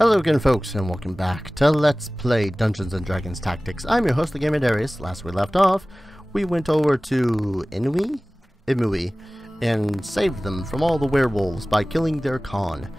Hello again folks and welcome back to Let's Play Dungeons & Dragons Tactics. I'm your host, the Gamer Darius. Last we left off, we went over to Inui? Imui and saved them from all the werewolves by killing their Khan.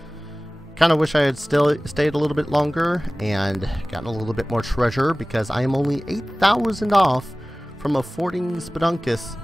Kinda wish I had still stayed a little bit longer and gotten a little bit more treasure because I am only 8,000 off from affording Spelunkus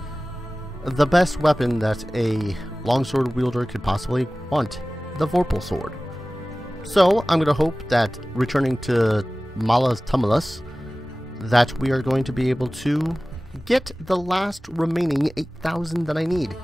the best weapon that a longsword wielder could possibly want, the Vorpal Sword. So, I'm going to hope that returning to Mala's Tumulus, that we are going to be able to get the last remaining 8,000 that I need.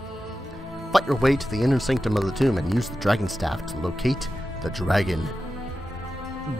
Fight your way to the inner sanctum of the tomb and use the dragon staff to locate the dragon.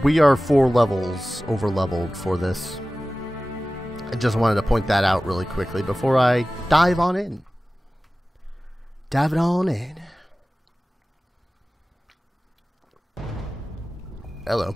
We are four levels over leveled for this. I just wanted to point that out really quickly before I dive on in. Dive on in. Hello.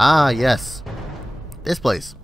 Ah, yes. This place.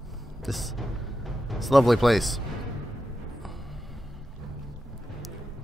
This, this lovely place.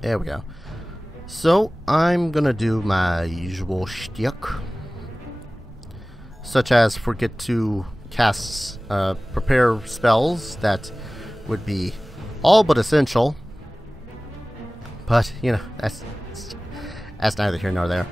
There we go. So, I'm gonna do my usual shtick. Such as forget to cast, uh, prepare spells that would be all but essential. But, you know, that's, that's neither here nor there.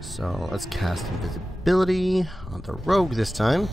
So let's cast invisibility on the rogue this time.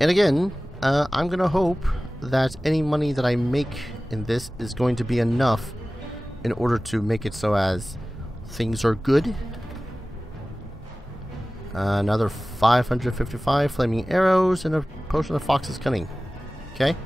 And again, uh, I'm going to hope that any money that I make in this is going to be enough in order to make it so as things are good. Uh, another 555 flaming arrows and a potion of fox's cunning. Okay.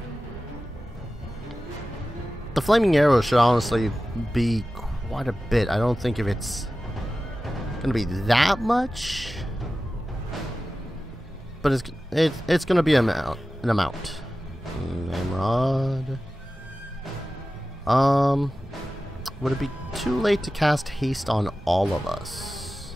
The flaming arrows should honestly be quite a bit. I don't think if it's gonna be that much, but it's it's it's gonna be amount an amount. Namrod. Um, would it be too late to cast haste on all of us?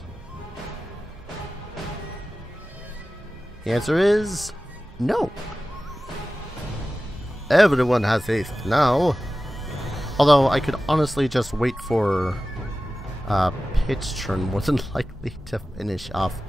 The answer is no. Everyone has haste now. Although I could honestly just wait for uh, pitch turn more than likely to finish off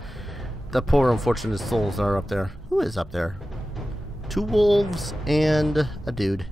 the poor unfortunate souls that are up there. Who is up there? Two wolves and a dude.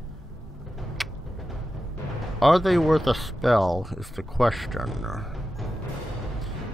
Are they worth a spell is the question.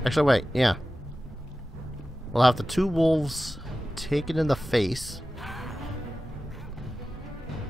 Actually, wait, yeah. We'll have the two wolves taken in the face.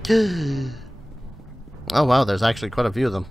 Oh wow, there's actually quite a few of them.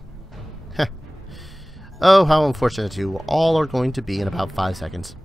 Oh, how unfortunate you all are going to be in about five seconds.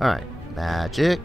Alright, magic.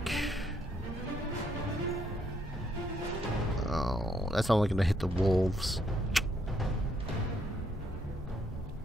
Oh, that's only going to hit the wolves.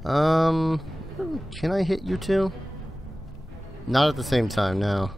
Um, can I hit you two? Not at the same time, no.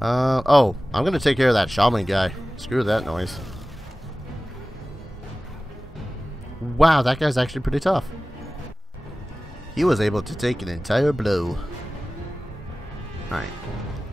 Uh, oh, I'm going to take care of that shaman guy. Screw that noise. Wow, that guy's actually pretty tough. He was able to take an entire blow. Alright.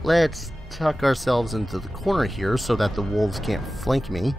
Let's tuck ourselves into the corner here so that the wolves can't flank me.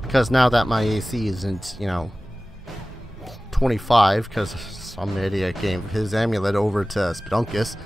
Because now that my AC isn't, you know, 25, because some idiot gave his amulet over to Spelunkus,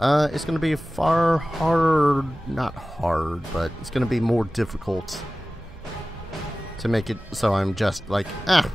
uh, it's going to be far harder, not hard, but it's going to be more difficult to make it so I'm just like, ah,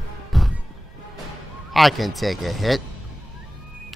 I can take a hit.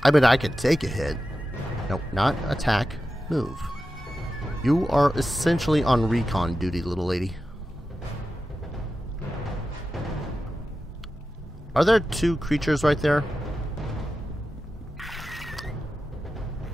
I mean, I can take a hit. Nope, not attack, move. You are essentially on recon duty, little lady. Are there two creatures right there?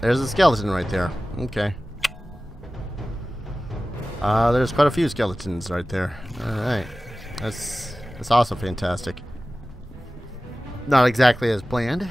There's a skeleton right there. Okay. Uh, there's quite a few skeletons right there. Alright. That's, that's also fantastic. Not exactly as planned.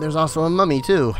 There's also a mummy, too.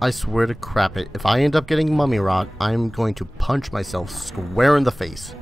I swear to crap it. If I end up getting mummy rot, I'm going to punch myself square in the face.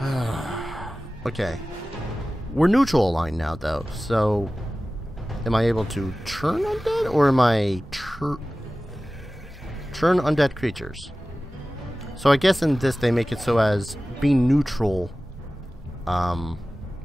okay. We're neutral aligned now, though, so... Am I able to turn undead, or am I... turn undead creatures? So I guess in this they make it so as being neutral um,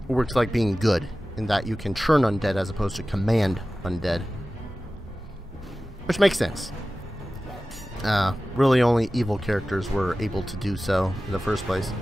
works like being good in that you can turn undead as opposed to command undead. Which makes sense. Uh, really only evil characters were able to do so in the first place.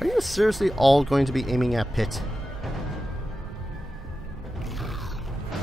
Are you seriously all going to be aiming at Pit?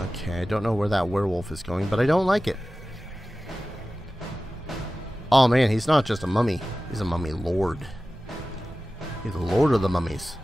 Okay, I don't know where that werewolf is going, but I don't like it. Oh man, he's not just a mummy. He's a mummy lord. He's the lord of the mummies.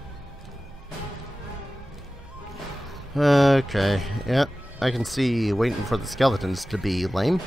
Okay, yeah, I can see waiting for the skeletons to be lame.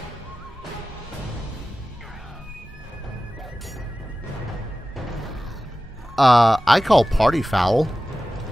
Uh, I call party foul.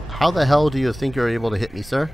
How the hell do you think you're able to hit me, sir?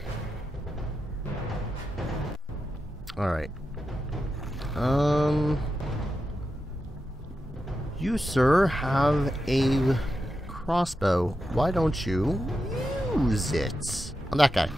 Alright. Um... You, sir, have a crossbow. Why don't you use it? On that guy.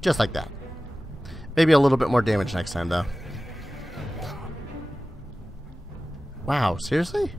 Just like that. Maybe a little bit more damage next time, though. Wow, seriously?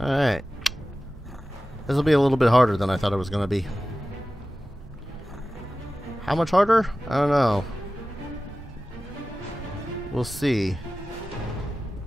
Alright. This will be a little bit harder than I thought it was going to be. How much harder? I don't know. We'll see.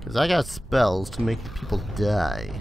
Because I got spells to make people die.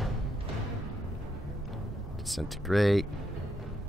Disintegrate.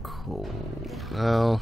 Cold. No.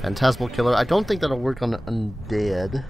Phantasmal Killer. I don't think that'll work on Undead.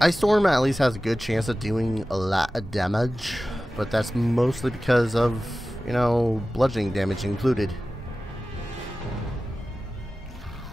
Ice Storm at least has a good chance of doing a lot of damage, but that's mostly because of, you know, bludgeoning damage included.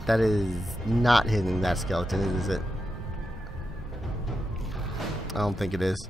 That is not hitting that skeleton, is it? I don't think it is.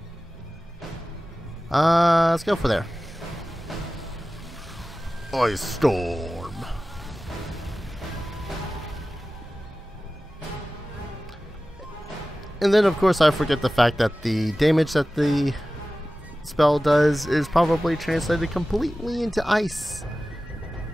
Uh, let's go for there. Ice Storm. And then, of course, I forget the fact that the damage that the spell does is probably translated completely into ice.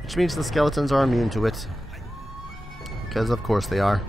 Which means the skeletons are immune to it. Because, of course, they are.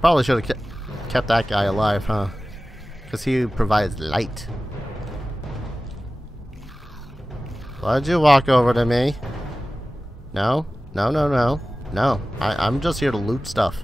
Probably should have kept that guy alive, huh? Because he provides light. Why'd you walk over to me? No? No, no, no. No. I, I'm just here to loot stuff.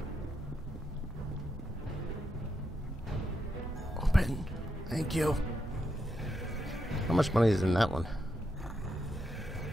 Open. Thank you. How much money is in that one?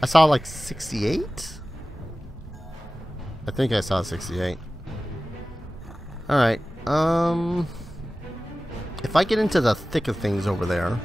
I saw like 68? I think I saw 68. Alright, um... If I get into the thick of things over there,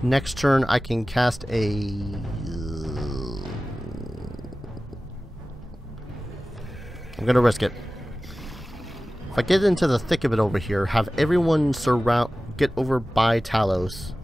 next turn I can cast a... I'm gonna risk it. If I get into the thick of it over here, have everyone surround, get over by Talos,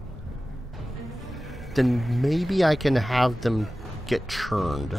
then maybe I can have them get churned.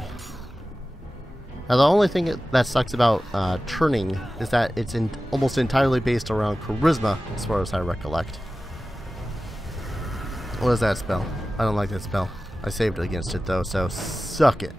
Now the only thing that sucks about uh, churning is that it's almost entirely based around charisma, as far as I recollect. What is that spell? I don't like that spell. I saved against it though, so suck it.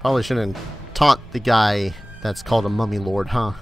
Probably shouldn't taunt the guy that's called a mummy lord, huh?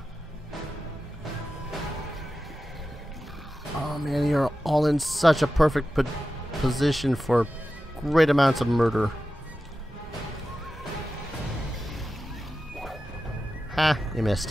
Oh man, you're all in such a perfect po position for great amounts of murder. Ah, you missed.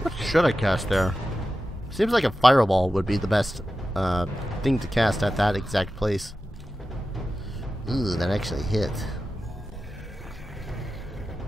What should I cast there? Seems like a fireball would be the best uh, thing to cast at that exact place. Ooh, that actually hit.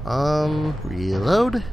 Um, reload.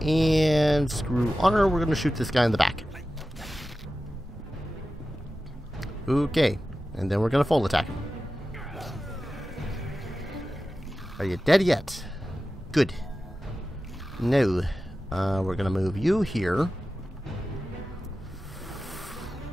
And screw honor, we're gonna shoot this guy in the back. Okay, and then we're gonna full attack him. Are you dead yet? Good. No. Uh, we're gonna move you here.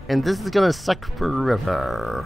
And this is gonna suck forever.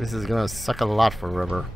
This is gonna suck a lot forever.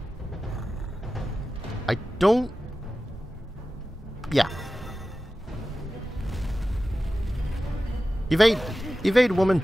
I don't... Yeah. Evade! Evade, woman!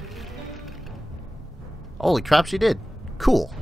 Holy crap, she did. Cool.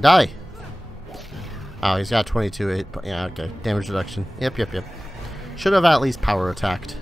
Die! Oh, he's got 22 8, yeah, okay. Damage reduction. Yep, yep, yep. Should have at least power attacked.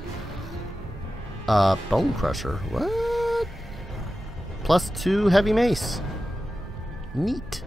Uh, Bone Crusher. What? Plus two heavy mace. Neat.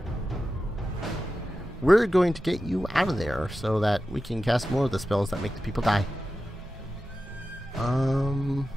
We're going to get you out of there so that we can cast more of the spells that make the people die. Um,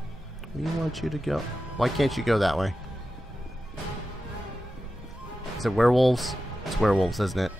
we want you to go. Why can't you go that way? Is it werewolves? It's werewolves, isn't it?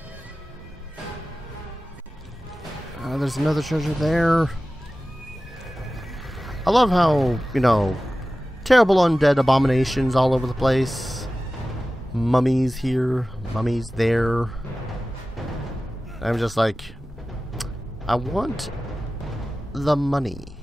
Uh, there's another treasure there. I love how, you know, terrible undead abominations all over the place. Mummies here, mummies there. I'm just like, I want the money.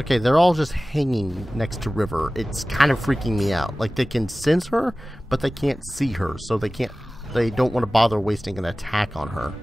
Okay, they're all just hanging next to River. It's kind of freaking me out. Like, they can sense her, but they can't see her, so they can't... They don't want to bother wasting an attack on her.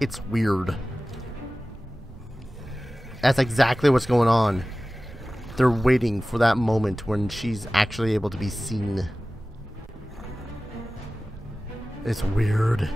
It's weird. That's exactly what's going on. They're waiting for that moment when she's actually able to be seen. It's weird.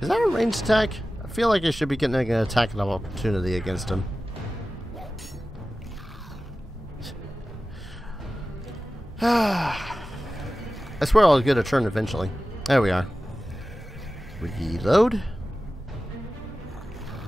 Is that a ranged attack? I feel like I should be getting an attack of opportunity against him. I swear I'll get a turn eventually. There we are. Reload.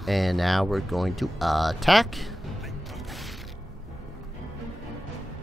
And now we're going to attack.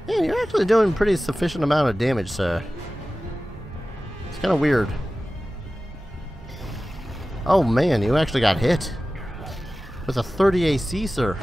Man, you're actually doing pretty sufficient amount of damage, sir. It's kind of weird. Oh man, you actually got hit. With a 30 AC, sir.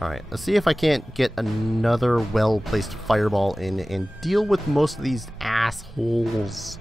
Alright, let's see if I can't get another well-placed fireball in and deal with most of these assholes.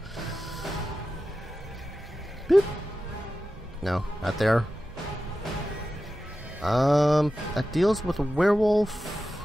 Boop. No, not there. Um, that deals with a werewolf.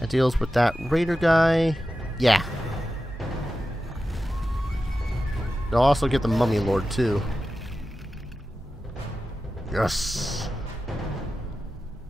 That deals with that raider guy. Yeah. I'll also get the mummy lord too. Yes.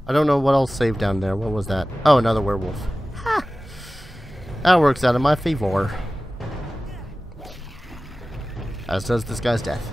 I don't know what else saved down there. What was that? Oh, another werewolf. Ha! That works out in my favor. As does this guy's death.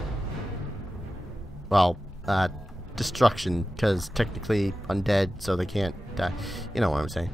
Well, uh, destruction, because technically undead, so they can't die. You know what I'm saying.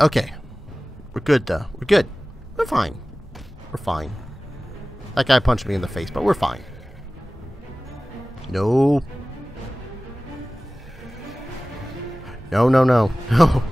Okay. We're good, though. We're good. We're fine. We're fine. That guy punched me in the face, but we're fine. No. No, no, no. No.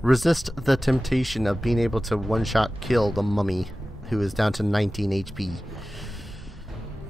Resist the temptation of being able to one-shot kill the mummy, who is down to 19 HP.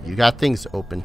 You got things open.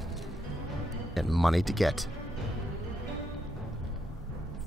And money to get.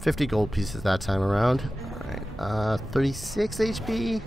50 gold pieces that time around. Alright, uh, 36 HP.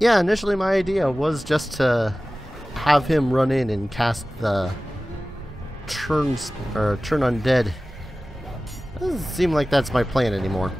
Yeah, initially my idea was just to have him run in and cast the turns or turn undead. Doesn't seem like that's my plan anymore.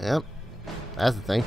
Yep. That's the thing.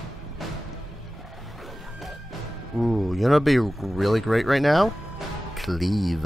Ooh, you know be really great right now? Cleave.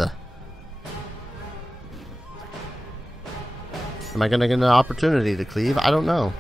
Am I gonna get an opportunity to cleave? I don't know.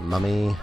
Mummy.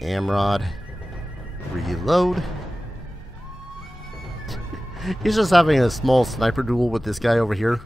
Amrod. Reload. He's just having a small sniper duel with this guy over here.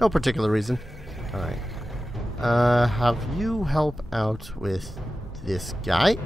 No particular reason. Alright. Uh, have you help out with this guy.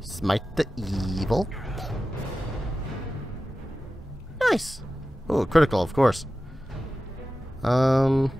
Smite the evil. Nice. Oh, critical, of course. Um...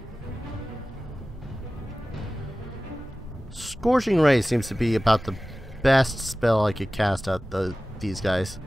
Scorching Ray seems to be about the best spell I could cast at the these guys.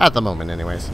At the moment, anyways.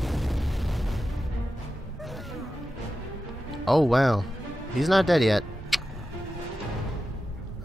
Oh, wow. He's not dead yet.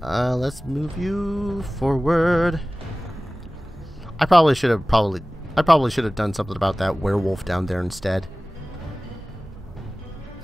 Uh, let's move you forward. I probably should have probably I probably should have done something about that werewolf down there instead.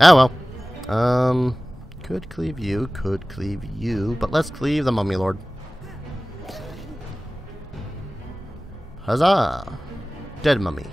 Oh well. Um, could cleave you, could cleave you, but let's cleave the mummy lord. Huzzah! Dead mummy.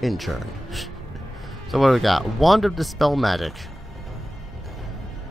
Intern. so what do we got? Wand of Dispel Magic.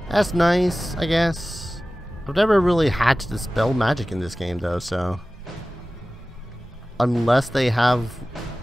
That's nice, I guess. I've never really had to dispel magic in this game, though, so... Unless they have,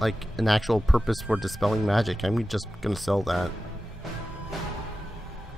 like, an actual purpose for dispelling magic, I'm just gonna sell that.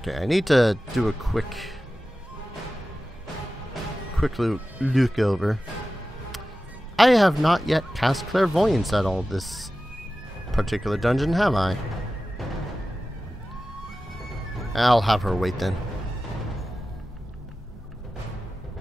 Okay, I need to do a quick... Quick look over. I have not yet cast Clairvoyance at all this particular dungeon, have I? I'll have her wait then.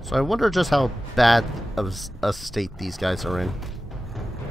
So I wonder just how bad of a state these guys are in.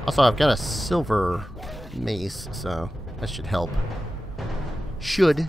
Also, I've got a silver mace, so that should help. Should.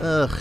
Ugh.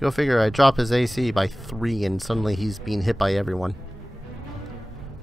Go figure, I drop his AC by 3 and suddenly he's being hit by everyone.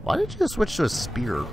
Why did you switch to a spear?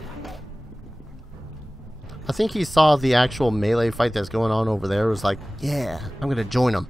I think he saw the actual melee fight that's going on over there. It was like, yeah, I'm gonna join him.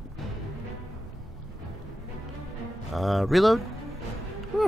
Uh, reload?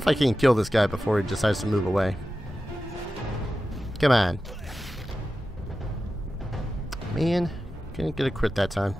If I can kill this guy before he decides to move away. Come on. Man, couldn't get a crit that time.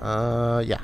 Uh, yeah.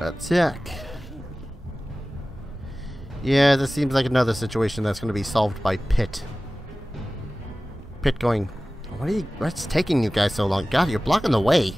Attack. Yeah, this seems like another situation that's going to be solved by Pit. Pit going, what are you, what's taking you guys so long? God, you're blocking the way.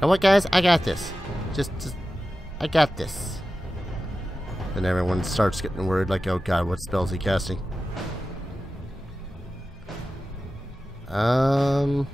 Know what, guys? I got this. Just, just, I got this. Then everyone starts getting worried, like, oh god, what spells he casting? Um,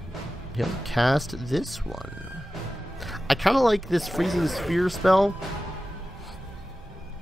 he'll cast this one. I kind of like this freezing sphere spell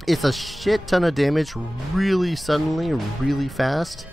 it's a shit ton of damage really suddenly, really fast.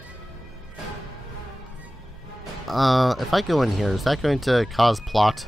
Uh, if I go in here, is that going to cause plot?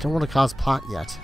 Don't want to cause plot yet.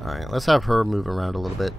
Alright, let's have her move around a little bit.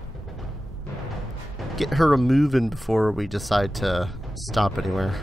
Get her a moving before we decide to stop anywhere.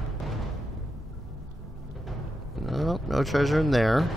No, no treasure in there.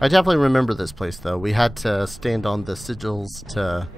I definitely remember this place, though. We had to stand on the sigils to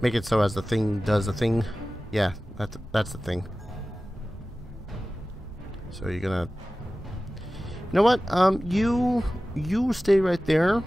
make it so as the thing does the thing. Yeah, that's, that's the thing. So you're gonna... You know what? Um, you... You stay right there.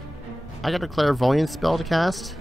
I got a clairvoyance spell to cast.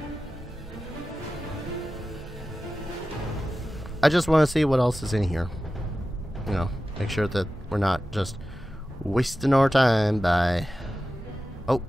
I just want to see what else is in here. You know, make sure that we're not just wasting our time by... Oh.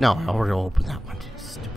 No, I already opened that one. Stupid.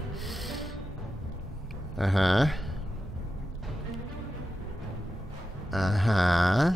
Uh-huh. Uh-huh.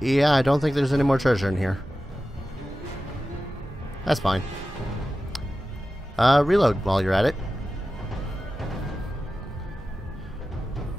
Yeah, I don't think there's any more treasure in here. That's fine. Uh, reload while you're at it.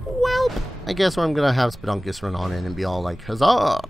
Well, I guess I'm gonna have Spelunkus run on in and be all like, Huzzah!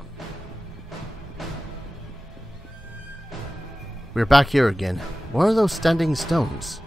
We're back here again. What are those standing stones?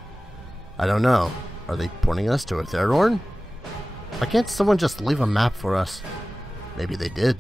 I don't know. Are they pointing us to a Theodorn? Why can't someone just leave a map for us? Maybe they did.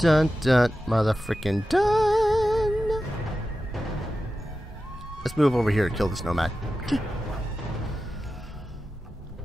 Dun dun, motherfucking dun! Let's move over here and kill this nomad.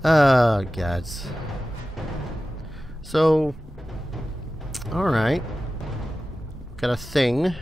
Oh, gods. So, alright. Got a thing.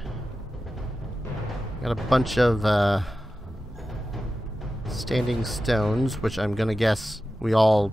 Got a bunch of uh, standing stones, which I'm gonna guess we all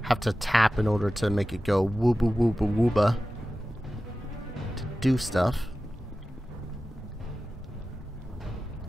have to tap in order to make it go wooba wooba wooba do stuff.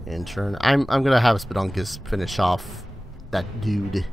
In turn, I'm I'm gonna have Spelunkus finish off that dude.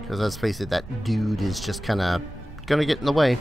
Because let's face it, that dude is just kind of gonna get in the way.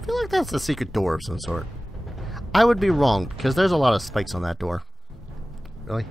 I feel like that's a secret door of some sort. I would be wrong, because there's a lot of spikes on that door. Really?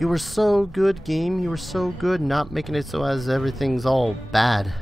You were so good, game. You were so good not making it so as everything's all bad.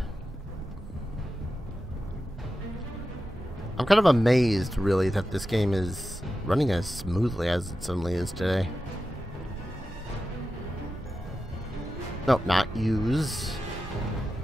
I'm kind of amazed, really, that this game is running as smoothly as it suddenly is today. No, not use.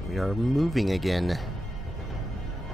We are moving again.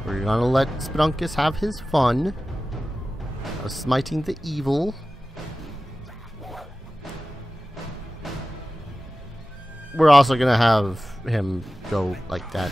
We're gonna let Spelunkus have his fun of smiting the evil. We're also gonna have him go like that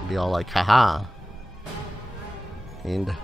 and be all like, haha. And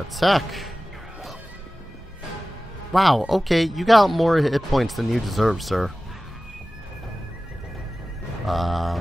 attack. Wow, okay, you got more hit points than you deserve, sir. Uh,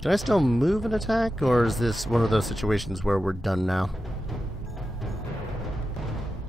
can I still move an attack, or is this one of those situations where we're done now?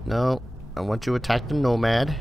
No, I want you to attack the Nomad.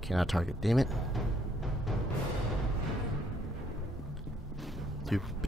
Cannot target, damn it.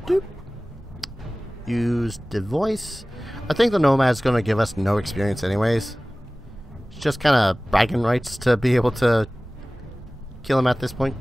Doop. Use the voice. I think the Nomad's gonna give us no experience anyways. It's just kind of bragging rights to be able to kill him at this point.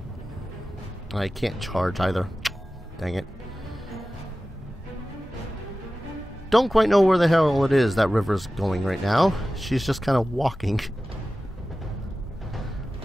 I can't charge either. Dang it. Don't quite know where the hell it is that River's going right now. She's just kind of walking.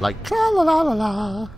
Like tra la la la la.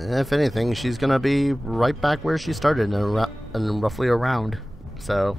If anything, she's gonna be right back where she started and roughly around. So,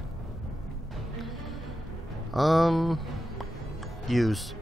um, use.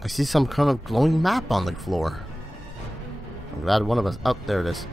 I see some kind of glowing map on the floor. I'm glad one of us. Oh, there it is.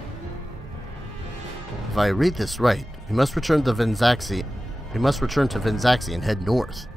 If I read this right, we must return to Venzaxi. We must return to Venzaxi and head north.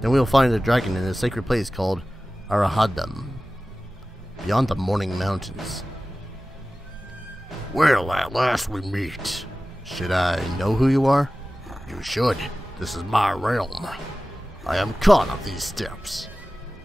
Then we will find a dragon in a sacred place called Arahadam, beyond the Morning Mountains. Well, at last we meet. Should I know who you are? You should. This is my realm. I am Khan of these steppes.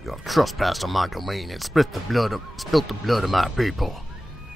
You have trespassed on my domain and spilt the blood of, spilt the blood of my people.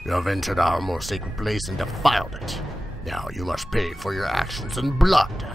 You have entered our more sacred place and defiled it. Now you must pay for your actions in blood.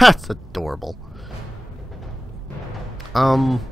That's adorable. Um,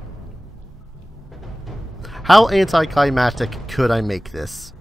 how anticlimactic could I make this?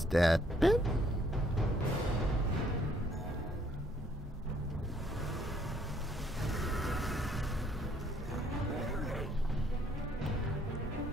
Step in.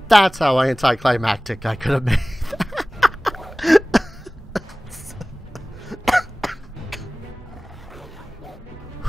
That's how anticlimactic I could have made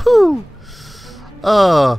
Whew. Uh.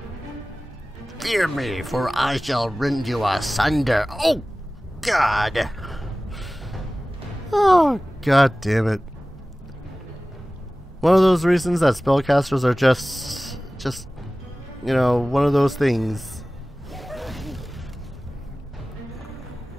Fear me, for I shall rend you asunder. Oh, God. Oh, God damn it. One of those reasons that spellcasters are just, just, you know, one of those things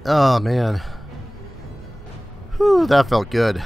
Oh, man. Whew, that felt good.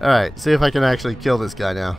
Alright, see if I can actually kill this guy now.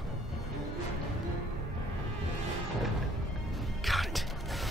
God,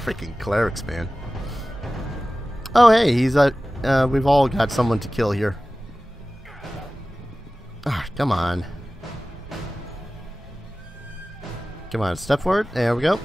freaking clerics, man. Oh, hey, he's a... Uh, we've all got someone to kill here. Ah, come on. Come on, step forward. There we go.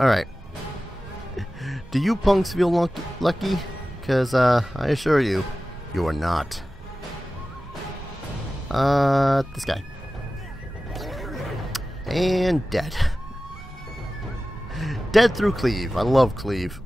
Alright. Do you punks feel lucky? Because, uh, I assure you, you are not. Uh, this guy. And dead. dead through cleave. I love cleave.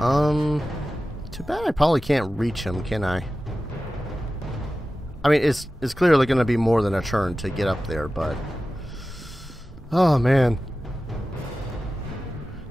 Um, too bad I probably can't reach him, can I? I mean, it's, it's clearly going to be more than a turn to get up there, but... Oh, man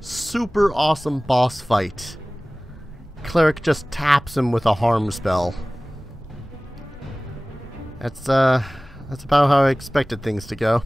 super awesome boss fight. Cleric just taps him with a harm spell. That's, uh, that's about how I expected things to go.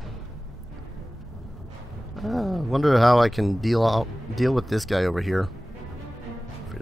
Uh, wonder how I can deal out, deal with this guy over here.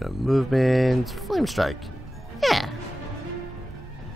Freedom movement, flame strike. Yeah.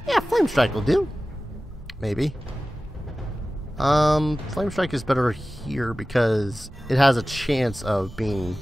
Yeah, flame strike will do. Maybe. Um, Flame Strike is better here because it has a chance of being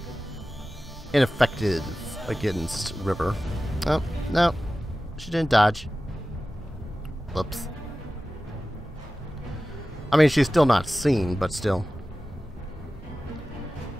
ineffective against River. Oh, no. She didn't dodge. Whoops. I mean, she's still not seen, but still.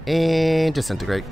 And disintegrate.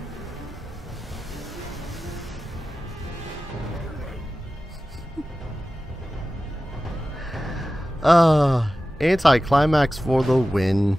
Uh, anti-climax for the win.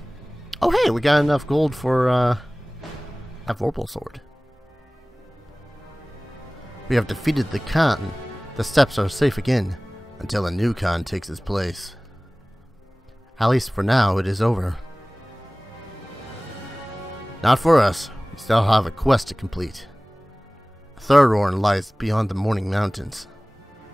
Oh hey, we got enough gold for uh, a Vorpal sword. We have defeated the Khan. The steps are safe again, until a new Khan takes its place. At least for now, it is over. Not for us. We still have a quest to complete. Thurorn lies beyond the Morning Mountains.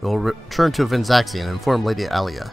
We will return to Vinzaxi and inform Lady Alia.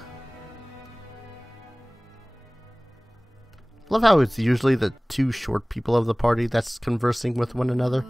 Love how it's usually the two short people of the party that's conversing with one another.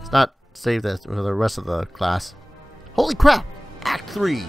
It's not saved as for the rest of the class. Holy crap! Act 3!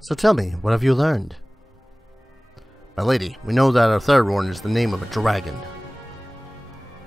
So tell me, what have you learned? My lady, we know that Thurorn is the name of a dragon.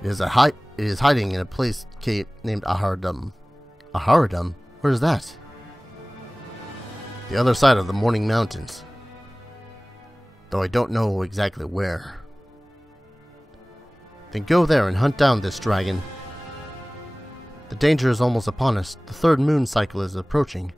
It is hi it is hiding in a place named Aharadum. Aharadum? Where is that? The other side of the Morning Mountains. Though I don't know exactly where. Then go there and hunt down this dragon. The danger is almost upon us. The third moon cycle is approaching.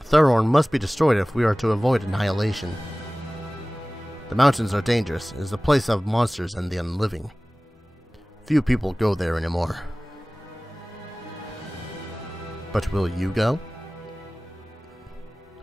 Thurorn must be destroyed if we are to avoid annihilation. The mountains are dangerous. It is a place of monsters and the unliving. Few people go there anymore. But will you go?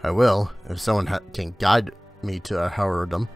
I will, if someone can guide me to Aharadum.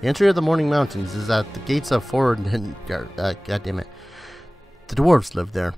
The entry of the Morning Mountains is at the gates of Forward and uh, God damn it. The dwarves live there.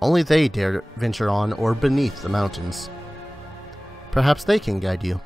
Only they dare venture on or beneath the mountains. Perhaps they can guide you.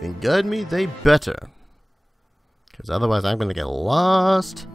Then guide me they better. Because otherwise I'm going to get lost.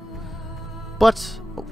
But, oh,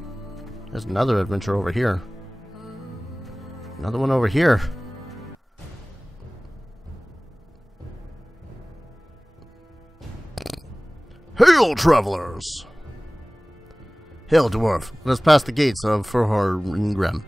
there's another adventure over here. Another one over here. Hail, travelers! Hail, dwarf. Let us pass the gates of Furhar Ingram.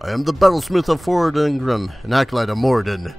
I am the battlesmith of Ford Ingram, an acolyte of Moradin.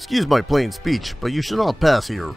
Excuse my plain speech, but you should not pass here.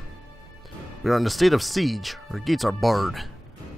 We are in a state of siege. Our gates are barred.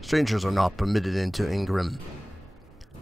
Strangers are not permitted into Ingram.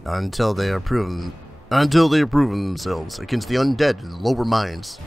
Until they are proven until they have proven themselves against the undead in the lower mines.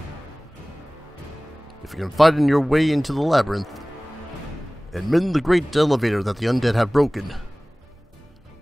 If you can find your way into the labyrinth, and mend the great elevator that the undead have broken,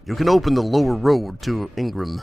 you can open the lower road to Ingram.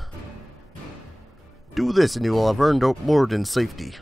Do this and you will have earned more than safety.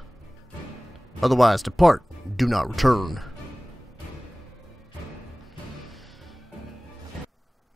Otherwise, depart. Do not return.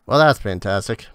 Well, that's fantastic.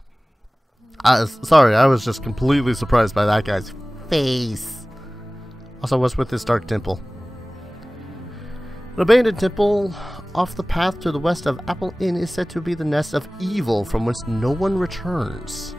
I, sorry, I was just completely surprised by that guy's face. Also, what's with this dark temple? An abandoned temple off the path to the west of Apple Inn is said to be the nest of evil from which no one returns.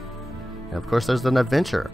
And of course, there's an adventure.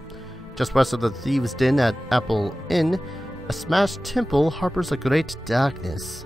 Just west of the Thieves' Den at Apple Inn, a smashed temple harbors a great darkness.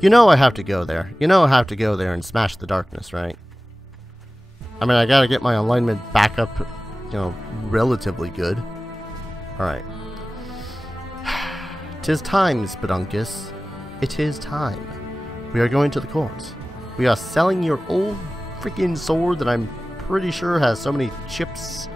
You know I have to go there. You know I have to go there and smash the darkness, right? I mean, I gotta get my alignment back up, you know, relatively good. Alright. Tis time, Spelunkus. It is time. We are going to the court. We are selling your old freaking sword that I'm pretty sure has so many chips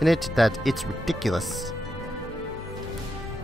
in it that it's ridiculous.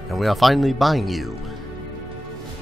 And we are finally buying you.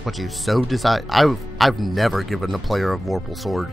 What you so decide I've I've never given a player a Vorpal sword.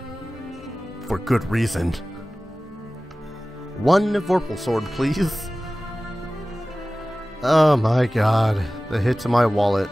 For good reason. One Vorpal Sword, please. Oh my god, the hit to my wallet.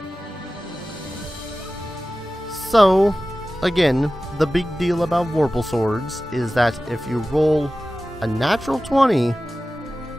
So, again, the big deal about Vorpal Swords is that if you roll a natural 20,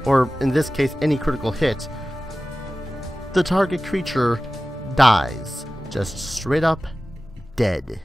or in this case any critical hit, the target creature dies. Just straight up dead.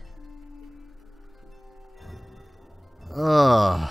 Ugh.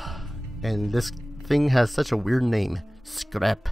And this thing has such a weird name. Scrap.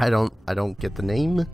I don't I don't get the name.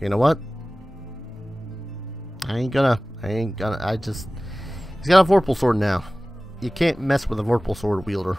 You know what? I ain't gonna I ain't gonna I just He's got a Vorpal sword now. You can't mess with a Vorpal sword wielder.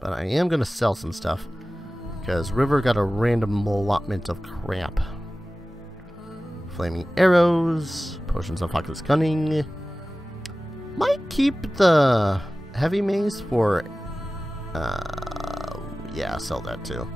But I am gonna sell some stuff. Because River got a random allotment of crap. Flaming arrows, potions of Hawkless Cunning. Might keep the heavy mace for... Uh, yeah, sell that too.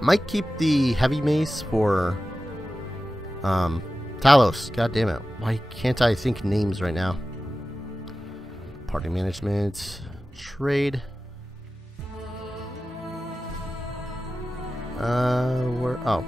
Might keep the heavy mace for... Um, Talos. God damn it. Why can't I think names right now? Party management. Trade. Uh, where? Oh.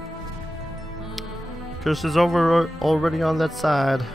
Chris is over already on that side.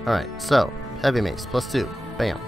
Alright, so, heavy mace, plus two. Bam.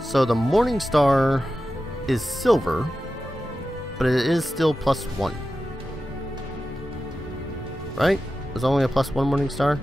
So the Morning Star is silver, but it is still plus one. Right? There's only a plus one Morning Star.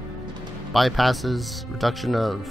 Bypasses reduction of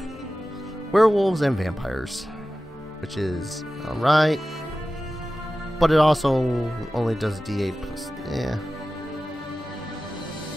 werewolves and vampires, which is alright. But it also only does D8 plus. Yeah.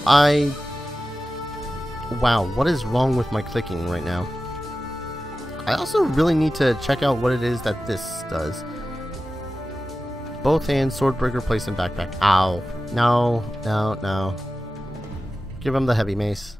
I. Wow, what is wrong with my clicking right now? I also really need to check out what it is that this does. Both hands, swordbreaker, place in backpack. Ow. No, no, no. Give him the heavy mace.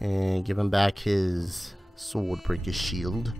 And give him back his swordbreaker shield.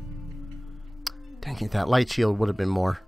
Dang it, that light shield would have been more.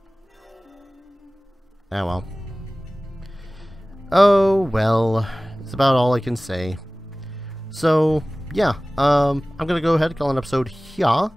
Ah well. Oh well, it's about all I can say. So, yeah, um, I'm gonna go ahead and call an episode here.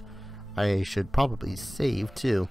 I should probably save too.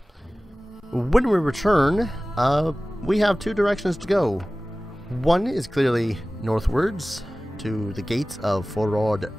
When we return, uh, we have two directions to go. One is clearly northwards to the gates of Forod,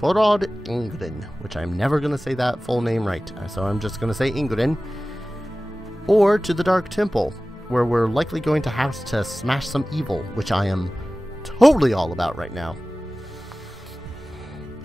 Forod Ingrin, which I'm never gonna say that full name right, so I'm just gonna say Ingrin. Or to the Dark Temple, where we're likely going to have to smash some evil, which I am totally all about right now.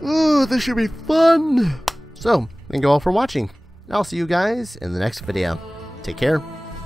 Ooh, this should be fun! So, thank you all for watching. I'll see you guys in the next video. Take care.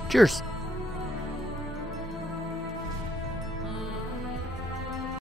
Cheers!